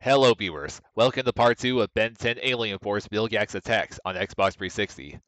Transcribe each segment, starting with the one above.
Hello viewers, welcome to part 2 of Ben 10 Alien Force Vilgax Attacks on Xbox 360.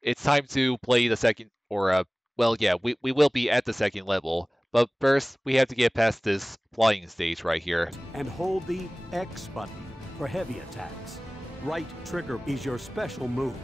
It's time to play the second, or uh, well yeah, we, we will be at the second level, but first we have to get past this flying stage right here. And hold the X button for heavy attacks. Right trigger is your special move.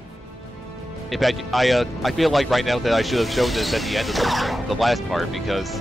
In fact, I uh, I feel like right now that I should have shown this at the end of the, the last part because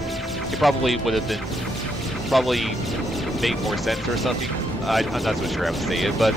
it probably would have been probably made more sense or something. I, I'm not so sure how to say it, but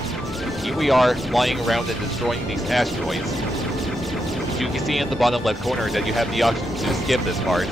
here we are flying around and destroying these asteroids. You can see in the bottom left corner that you have the option to skip this part,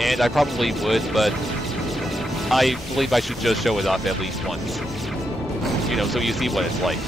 and I probably would, but I believe I should just show it off at least once. You know, so you see what it's like.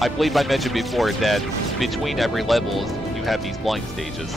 I believe I mentioned before that between every level you have these blind stages.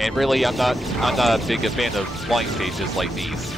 And really I'm not I'm not a big fan of blind stages like these.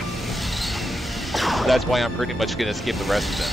That's why I'm pretty much gonna skip the rest of them.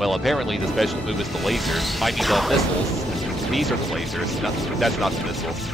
Well apparently the special move is the lasers. I mean the missiles. These are the lasers. That's not the missiles.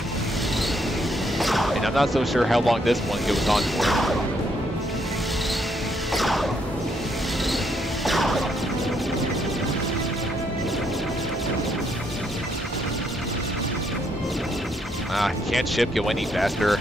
And I'm not so sure how long this one goes on for. Ah, can't ship go any faster.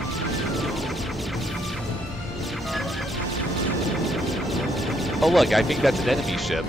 Oh look, I think that's an enemy ship.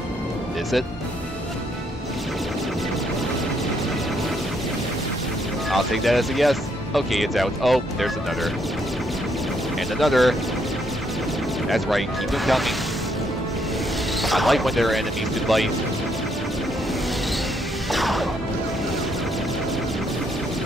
Is it? I'll take that as a yes. Okay, it's out. Oh, there's another. And another. That's right, keep them coming. I like when there are enemies to fight.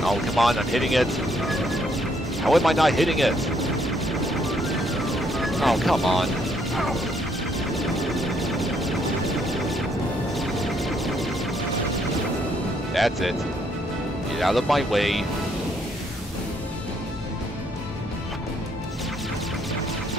Oh, come on, I'm hitting it. How am I not hitting it? Oh, come on. That's it. Get out of my way.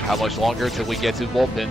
How much longer till we get to Vulpin?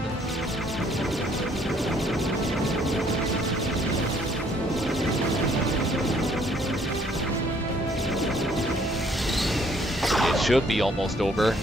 Should be almost over.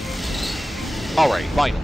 Alright, finally.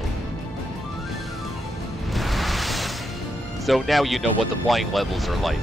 So now you know what the flying levels are like.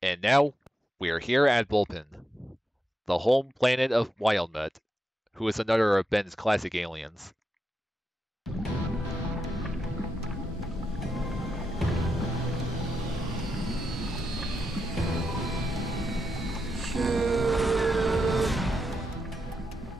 And now, we are here at Vulpin, the home planet of Wildmutt, who is another of Ben's classic aliens.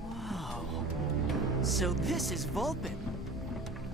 Wow. So this is Vulpin.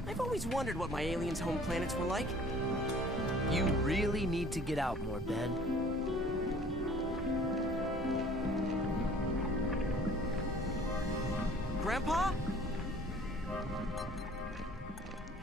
I've always wondered what my aliens' home planets were like. You really need to get out more, Ben. Grandpa?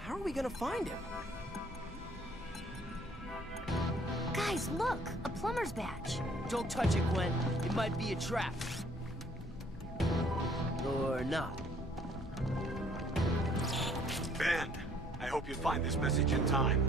How are we gonna find him? Guys, look! A plumber's badge. Don't touch it, Gwen. It might be a trap. Or not. Ben, I hope you find this message in time.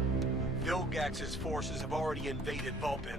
Vilgax's forces have already invaded Vulpin.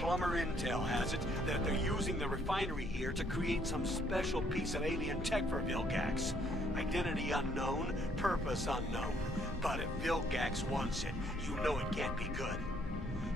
Plumber Intel has it that they're using the refinery here to create some special piece of alien tech for Vilgax. Identity unknown, purpose unknown. But if Vilgax wants it, you know it can't be good.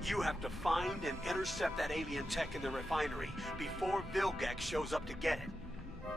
You have to find and intercept that alien tech in the refinery before Vilgax shows up to get it.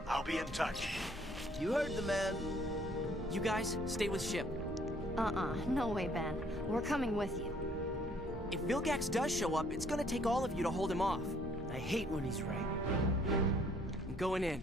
I'll be in touch. You heard the man. You guys, stay with Ship. Uh-uh, no way, Ben. We're coming with you. If Vilgax does show up, it's gonna take all of you to hold him off. I hate when he's right. I'm going in.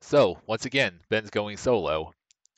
So, once again, Ben's going solo.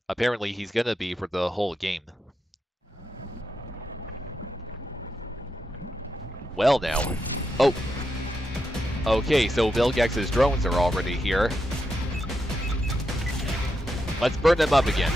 Apparently he's gonna be for the whole game. Well now. Oh. Okay, so Vilgax's drones are already here. Let's burn them up again.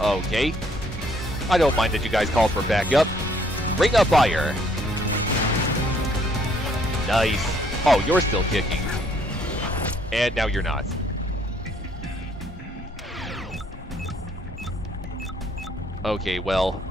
Okay. I don't mind that you guys called for backup. Ring of fire. Nice. Oh, you're still kicking. And now you're not. Okay, well.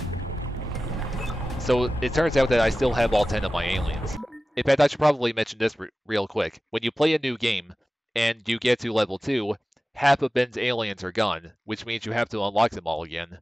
So it turns out that I still have all 10 of my aliens. In fact, I should probably mention this re real quick. When you play a new game, and you get to level 2, half of Ben's aliens are gone, which means you have to unlock them all again.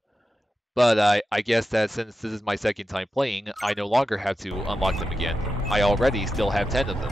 But I, I guess that since this is my second time playing, I no longer have to unlock them again. I already still have 10 of them.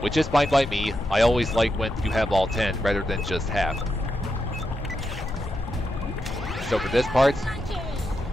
Which is fine by me, I always like when you have all 10 rather than just half. So for this part,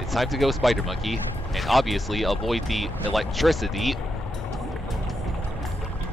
it's time to go Spider Monkey, and obviously avoid the electricity.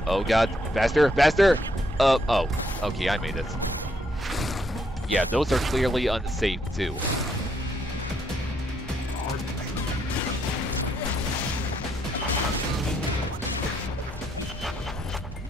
Oh god, faster, faster! Uh, oh, okay, I made it. Yeah, those are clearly unsafe too.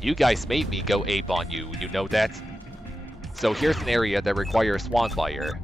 You guys made me go ape on you, you know that? So here's an area that requires swamp fire.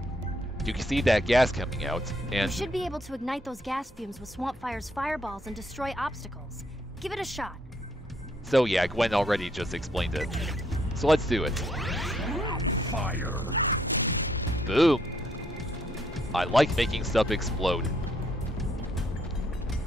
You can see that gas coming out, and... You should be able to ignite those gas fumes with Swamp Fire's fireballs and destroy obstacles. Give it a shot. So yeah, Gwen already just explained it. So let's do it. Fire. Boom. I like making stuff explode.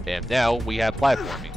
And now we have platforming.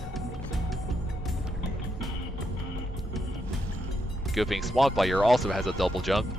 Good thing Swamp Fire also has a double jump.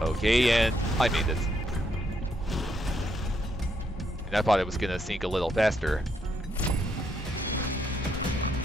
Okay, and I made it. And I thought it was gonna sink a little faster.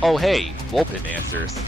Oh hey, Vulpimancers.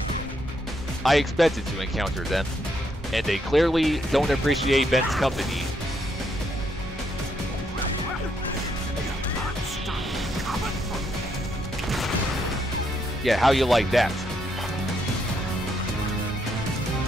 I expected to encounter them, and they clearly don't appreciate Ben's company. Yeah, how you like that?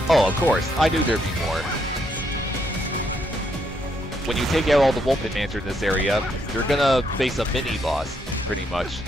Oh, of course, I knew there'd be more. When you take out all the Vulpimancer in this area, you're gonna face a mini-boss, pretty much.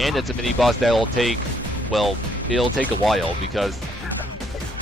And it's a mini-boss that'll take, well, it'll take a while because,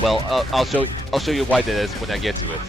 well, uh, I'll show I'll show you why that is when I get to it.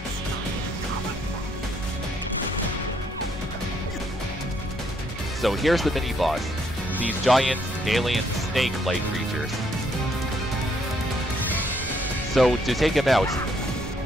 So here's the mini-boss. These giant alien snake-like creatures. So to take them out,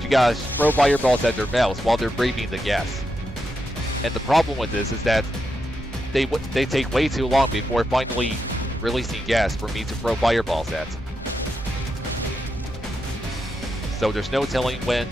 you gotta throw fireballs at their mouths while they're breathing the gas. And the problem with this is that they they take way too long before finally releasing gas for me to throw fireballs at. So there's no telling when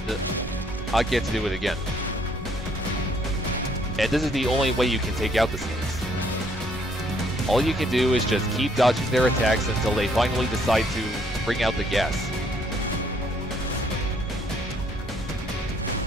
I get to do it again. And this is the only way you can take out the snakes. All you can do is just keep dodging their attacks until they finally decide to bring out the gas.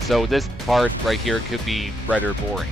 So this part right here could be rather boring.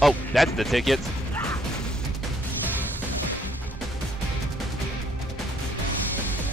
Oh, that's the ticket.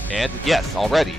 And yes, already.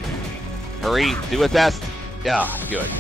Hurry, do it fast. Yeah, good.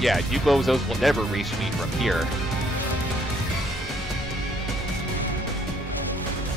Yeah, you bozos will never reach me from here.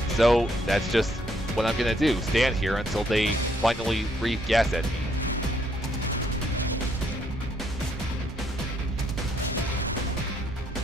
So, that's just what I'm gonna do. Stand here until they finally breathe gas at me.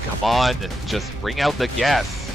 Come on, just bring out the gas.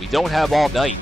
We don't have all night.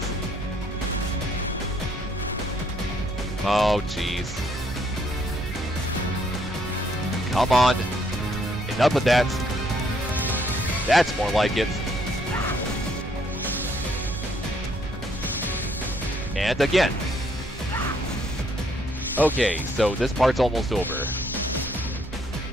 Oh, jeez. Come on. Enough of that. That's more like it. And again. Okay, so this part's almost over.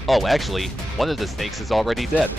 Oh, actually, one of the snakes is already dead.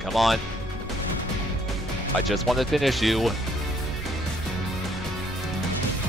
Come on. I just want to finish you.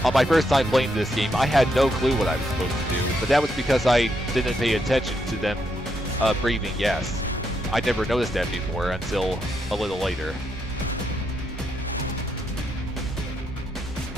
On my first time playing this game, I had no clue what I was supposed to do, but that was because I didn't pay attention to them uh, breathing gas. I never noticed that before until a little later.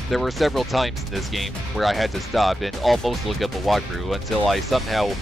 There were several times in this game where I had to stop and almost look up a walkthrough until I somehow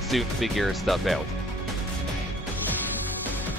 soon figure stuff out.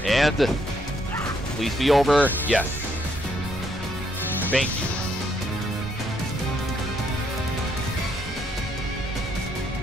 And please be over. Yes. Thank you.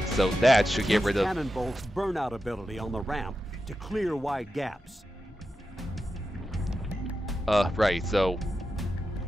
So that should get rid of Cannon Bolt's burnout ability on the ramp to clear wide gaps. Uh, right, so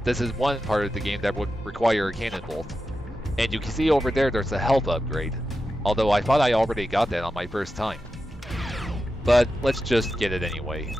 this is one part of the game that would require a cannonbolt. And you can see over there there's a health upgrade. Although I thought I already got that on my first time. But let's just get it anyway.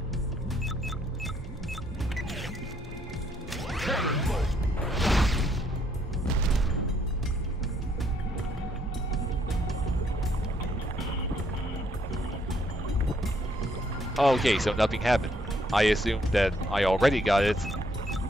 Okay, so nothing happened. I assumed that I already got it,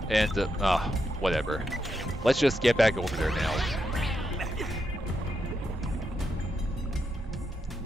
and, uh, uh, whatever. Let's just get back over there now.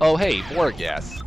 Oh hey, more gas.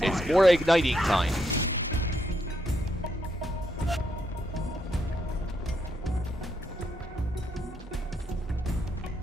It's more igniting time.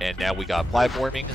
And now we got platforming,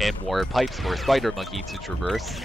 and more pipes for Spider Monkey to traverse.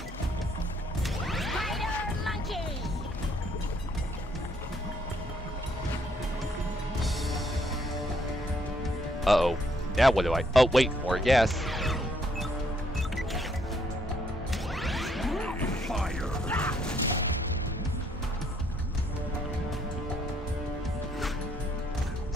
Uh-oh. Now what do I... Oh, wait, more gas.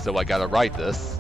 So I gotta ride this.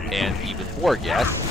And even more gas.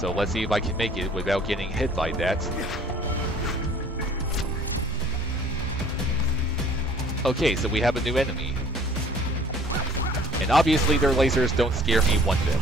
So let's see if I can make it without getting hit by that. Okay, so we have a new enemy. And obviously their lasers don't scare me one bit.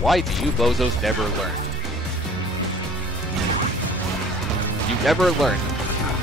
Why do you bozos never learn? You never learn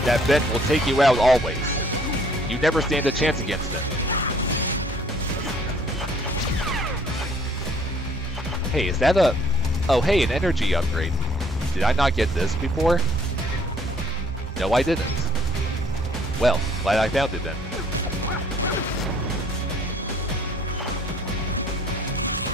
that Ben will take you out always. You never stand a chance against him. Hey, is that a... Oh, hey, an energy upgrade. Did I not get this before? No, I didn't. Well, glad I found it then.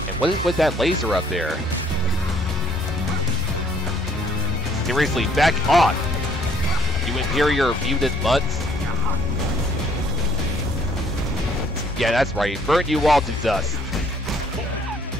And what is with that laser up there? Seriously, back on! You inferior mutant mutts! Yeah, that's right. Burn you all to dust.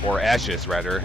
Or ashes, rather.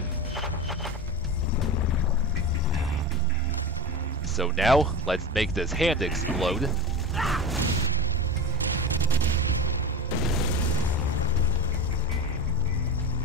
So now, let's make this hand explode.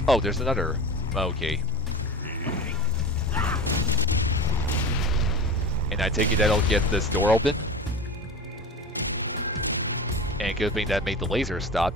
Oh, there's another. Okay. And I take it that'll get this door open? And good thing that made the laser stop.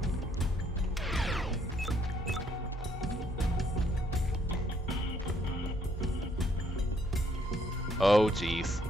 Oh, jeez.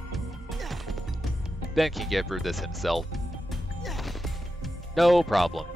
Ben can get through this himself. No problem.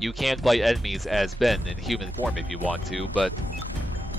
You can fight enemies as Ben in human form if you want to, but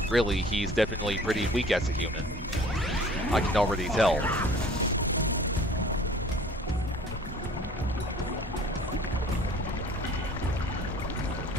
really, he's definitely pretty weak as a human. I can already tell.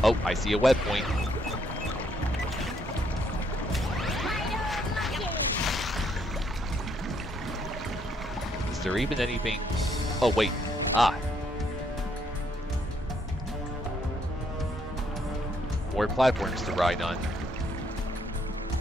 Oh, I see a web point. There even anything... Oh, wait. Ah. More platforms to ride on.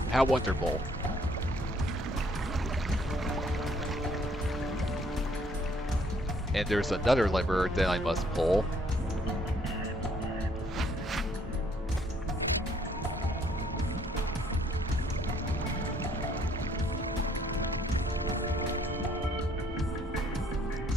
How wonderful. And there's another lever that I must pull.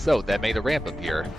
So, that made a ramp appear.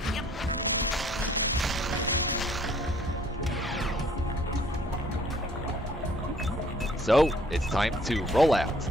So, it's time to roll out.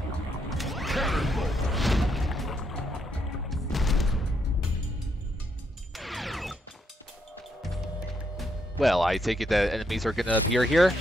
Well, I take it that enemies are gonna appear here?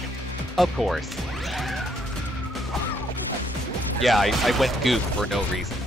Of course. Yeah, I, I went goop for no reason.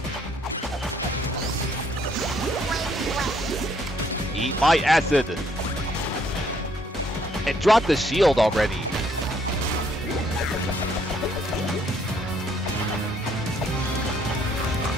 Eat my acid! And drop the shield already!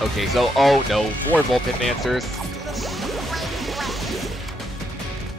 Okay, so, oh no, four Vulpimancers.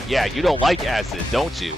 Yeah, you don't like acid, don't you?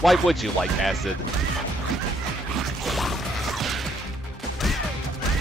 Why would you like acid?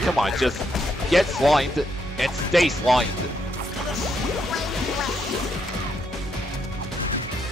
Come on, just get slimed and stay slimed.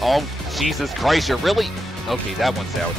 Oh, Jesus Christ, you're really... Okay, that one's out.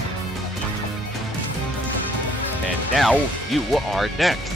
And now, you are next.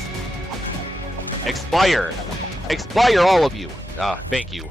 Expire! Expire, all of you! Ah, thank you.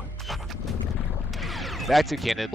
Back to Cannon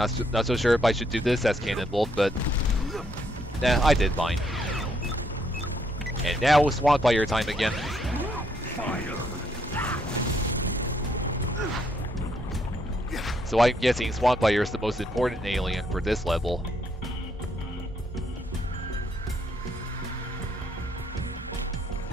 Not so, not so sure if I should do this as Cannon Bolt, but nah, I did mine. And now Swampfire time again. So I'm guessing Swampfire is the most important alien for this level.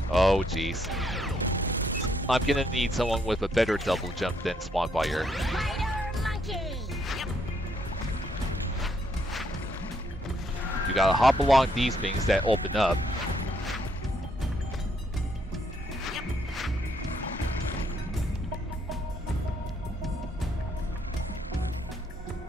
Oh jeez. I'm gonna need someone with a better double jump than Swampfire. Gotta hop along these things that open up.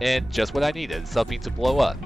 And just what I needed, something to blow up.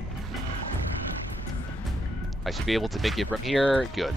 I should be able to make it from here. Good.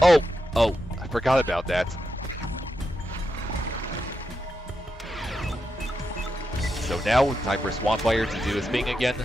Oh! Oh, I forgot about that. So now, time for Swampfire to do his thing again.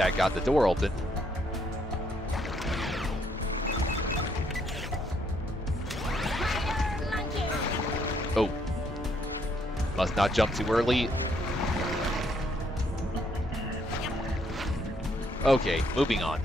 That got the door open. Oh. Must not jump too early. Okay, moving on.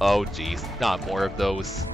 Oh geez, not more of those.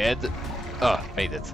And, uh, made it.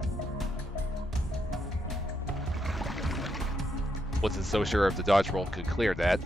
Wasn't so sure if the dodge roll could clear that.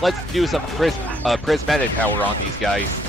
Let's do some pris uh, prismatic power on these guys.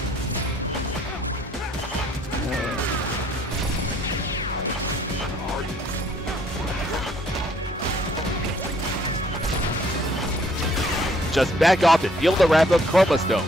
Just back off and feel the wrap of Chroma Stone.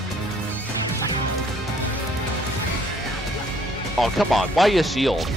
Oh, come on. Why a shield?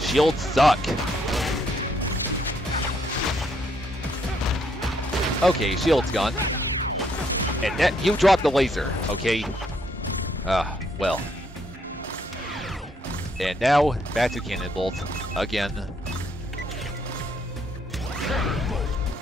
Shields suck. Okay, shield's gone. And that, you dropped the laser, okay? Ah, uh, well. And now, back to Cannon Bolt, again.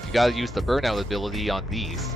You gotta use the burnout ability on these.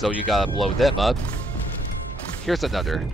So you gotta blow them up. Here's another.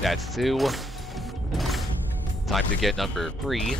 That's two. Time to get number three.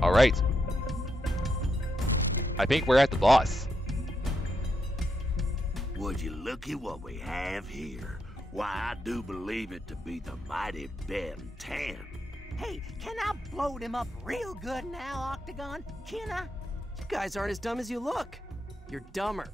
All right. I think we're at the boss. Would you look at what we have here? Why, I do believe it to be the mighty Ben 10. Hey, can I blow him up real good now, Octagon? Can I? You guys aren't as dumb as you look. You're dumber.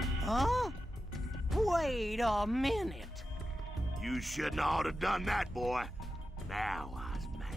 Huh? Wait a minute. You shouldn't ought have done that, boy. Now I was mad.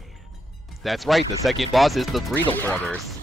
That's right, the second boss is the Vreedle brothers.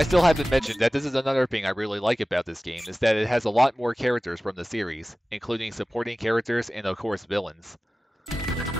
I still haven't mentioned that this is another thing I really like about this game, is that it has a lot more characters from the series, including supporting characters and of course villains.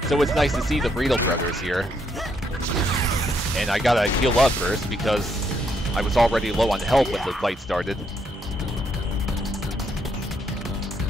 So it's nice to see the Vreedle brothers here. And I gotta heal up first because I was already low on health when the fight started.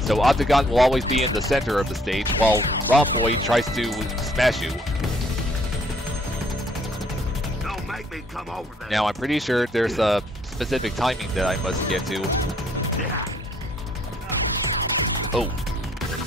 So Octagon will always be in the center of the stage while Rhomboid tries to smash you. Make me come over there. Now I'm pretty sure there's a specific timing that I must get to. Oh.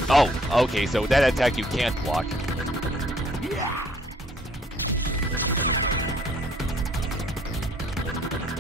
Oh, okay, so that attack you can't block.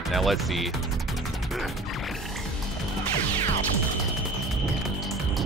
Now let's see.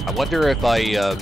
I wonder if I uh,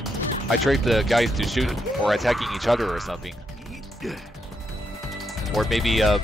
I trick the guys to shoot or attacking each other or something. Or maybe uh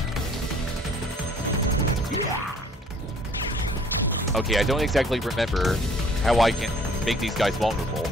okay, I don't exactly remember how I can make these guys vulnerable.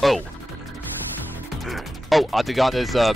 Oh. Oh, Octagon is uh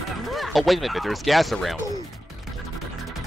Oh wait a minute, there's gas around.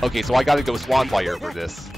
Okay, so I gotta go Swamp Fire for this.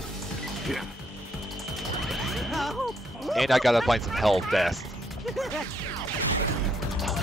And I gotta find some health fast.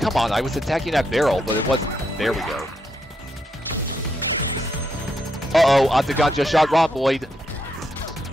Come on, I was attacking that barrel, but it wasn't. There we go. Uh-oh, Octagon just shot Rhomboid.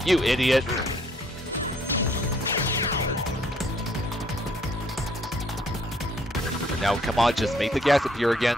You idiot. Now, come on, just make the gas appear again.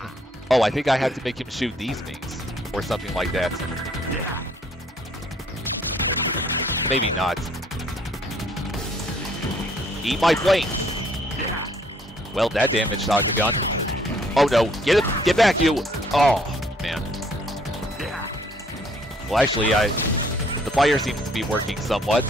Oh, I think I have to make him shoot these things. Or something like that. Maybe not. Eat my flames. Well, that damaged Octagon. Oh no, get it, get back, you! Oh, man. Well, actually, I, the fire seems to be working somewhat.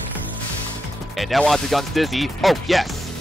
And now Octagon's dizzy. Oh, yes!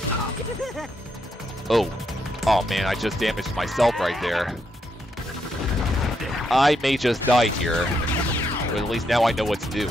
Oh. Oh man, I just damaged myself right there. I may just die here. But at least now I know what to do.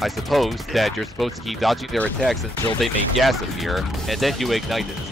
I suppose that you're supposed to keep dodging their attacks until they make gas appear, and then you ignite it.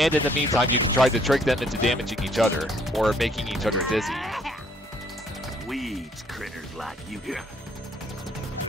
And in the meantime, you can try to trick them into damaging each other, or making each other dizzy. Weeds critters like you. Yeah.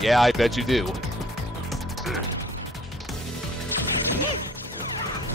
Yeah, I bet you do.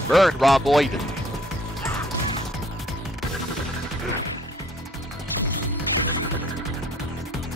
Burn, Rhomboid!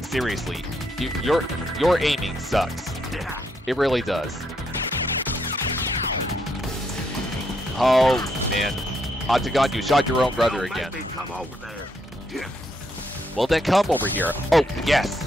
Seriously, you, your your aiming sucks. It really does. Oh man, Octagon, you shot your own brother again. Make me come over there. Well then, come over here. Oh yes.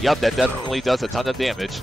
Yup, that definitely does a ton of damage.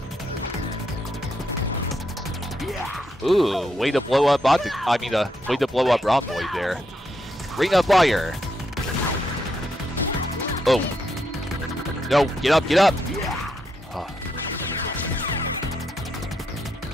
Ooh, way to blow up Octagon. I mean, uh, way to blow up Rhomboid there. Ring of fire. Oh. No, get up, get up. Ah.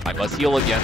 I must heal again.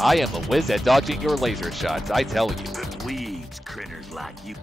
I am a whiz at dodging your laser shots, I tell you. Weeds critters like you.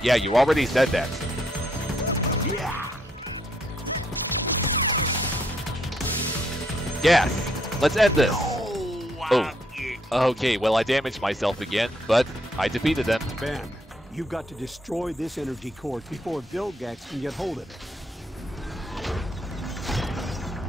Yeah, you already said that. Yeah. Yes, let's end this. Oh. Oh. Okay, well I damaged myself again, but I defeated them. Ben, you've got to destroy this energy core before Vilgax can get hold of it.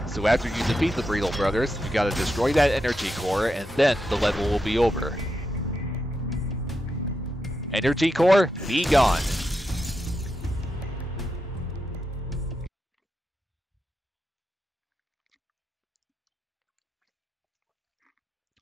So after you defeat the Vreedle Brothers, you gotta destroy that energy core, and then the level will be over. Energy core, be gone.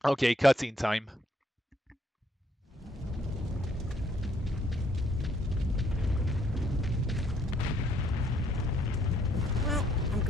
Okay, cutscene time.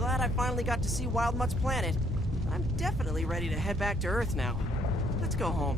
Glad I finally got to see Wild Mutt's planet. I'm definitely ready to head back to Earth now. Let's go home.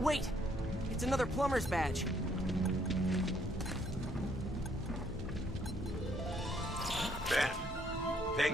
Wait! It's another plumber's badge.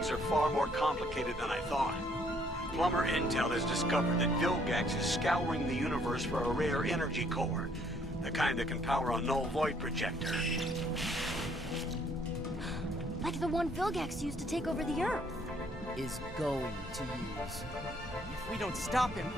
Things are far more complicated than I thought. Plumber Intel has discovered that Vilgax is scouring the universe for a rare energy core. The kind that can power a null void projector. Like the one Vilgax used to take over the Earth. is going to use. If we don't stop him,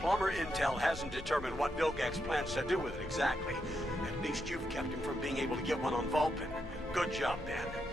Plumber Intel hasn't determined what Vilgax plans to do with it exactly. At least you've kept him from being able to get one on Vulpin. Good job, Ben.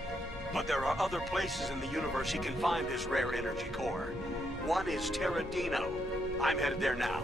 But there are other places in the universe he can find this rare energy core. One is Terradino. I'm headed there now.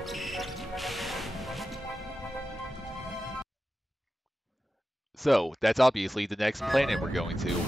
So, that's obviously the next planet we're going to.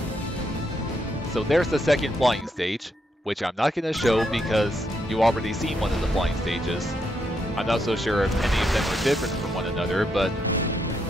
So there's the second flying stage, which I'm not going to show because you already seen one of the flying stages. I'm not so sure if any of them are different from one another, but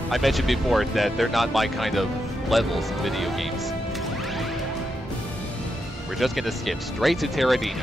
I mentioned before that they're not my kind of levels in video games. We're just going to skip straight to Terradino.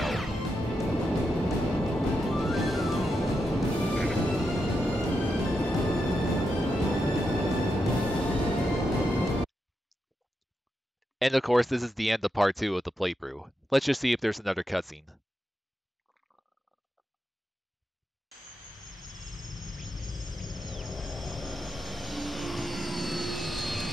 And of course, this is the end of part 2 of the playthrough. Let's just see if there's another cutscene.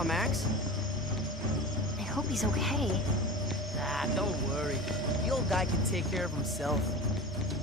Grandpa Max? I hope he's okay. Ah, don't worry. The old guy can take care of himself.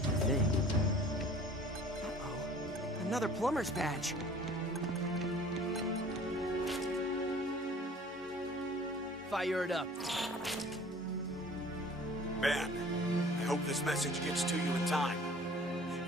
I think. Uh-oh. Another plumber's patch. Fire it up. Ben, I hope this message gets to you in time.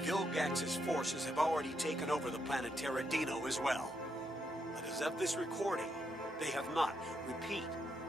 Vilgax's forces have already taken over the planet Terradino as well. But as of this recording, they have not, repeat,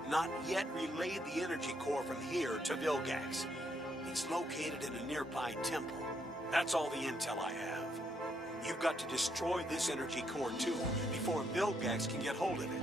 not yet relayed the energy core from here to Vilgax. It's located in a nearby temple. That's all the intel I have. You've got to destroy this energy core too, before Vilgax can get hold of it.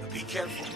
But be careful.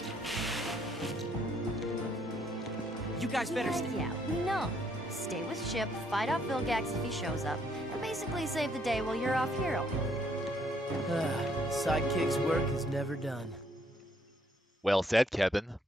You guys better Yeah, stay. yeah, we know. Stay with Ship, fight off Vilgax if he shows up, and basically save the day while you're off hero. Ah, Sidekick's work is never done. Well said, Kevin.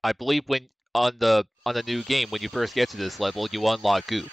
I believe when on the on the new game, when you first get to this level, you unlock Goop,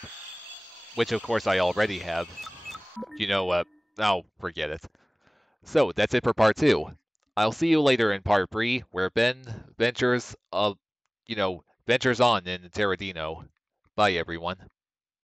which of course I already have. You know what? Oh, forget it. So that's it for part two. I'll see you later in part three, where Ben ventures, uh, you know, ventures on in Terradino. Bye, everyone.